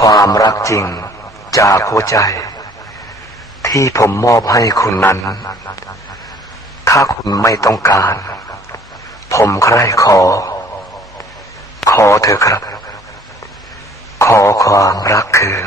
ความรักจริงจากหัวใจ ที่ผมมอบให้คุณนั้น ถ้าคุณไม่ต้องการ ผมใคร่ขอ ขอเธอครับ ขอความรักคืน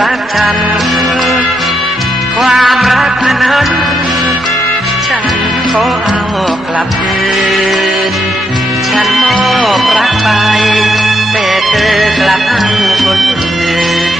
รักฉัน ความรักนั้น ฉันขอเอากลับคืน ฉันมอบรักไป แต่เธอกลับให้คนอื่น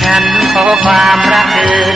ฉันขอความรักเธอ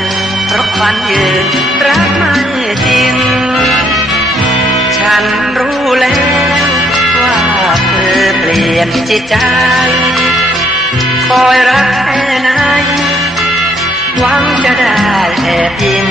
เพราะฝันยืนรักไม่จริง ฉันรู้แล้วว่าเธอเปลี่ยนจิตใจคอยรักแหนหวังจะได้แอบยิน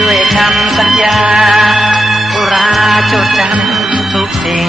ด้วยคำสัญญาอุราจดจำทุกสิ่ง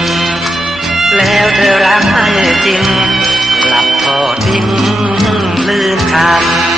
แล้วเธอรักให้จริง กลับทอดทิ้งลืมคำ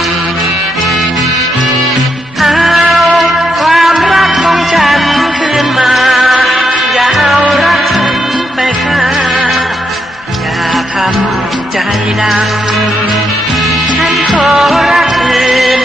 ใจดำฉันขอรักคืน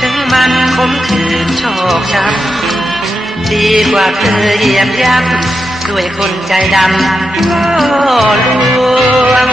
ถึงมันคมคืนชอกช้ำดีกว่าเธอเหยียบย่ำด้วยคนใจดำล่อลวง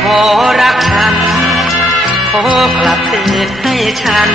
ขอรักฉัน ขอกลับคืนให้ฉัน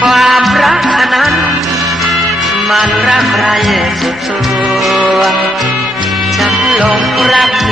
ความรักนั้น มันรักใครสุดสวงฉันหลงรักเธ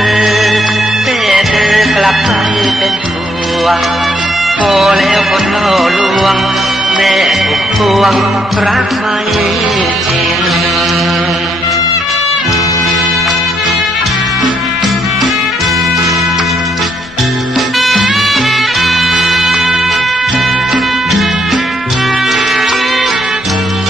อ เธอกลับไปเป็นห่วงพอแล้วคนล่อลวง แม่ถูกทวงรักไม่จริง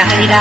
ใจด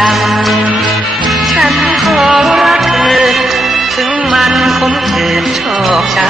ำ ฉันขอรักเธอ ถึงมันคมคืนชอกช้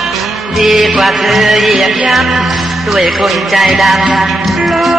ำดีกว่าเธอเหยียบย่ำด้วยคนใจดำล่อ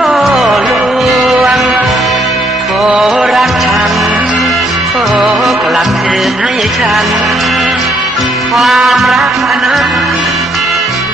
ลวง ขอรักฉัน ขอกลับคืนให้ฉัน ความรักนั้น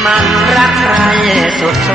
มันรักใครสุดส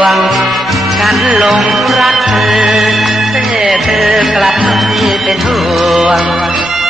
วง ฉันลงรักเธอ พี่เป็นห่วง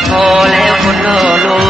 โทรแล้วคุณโลลู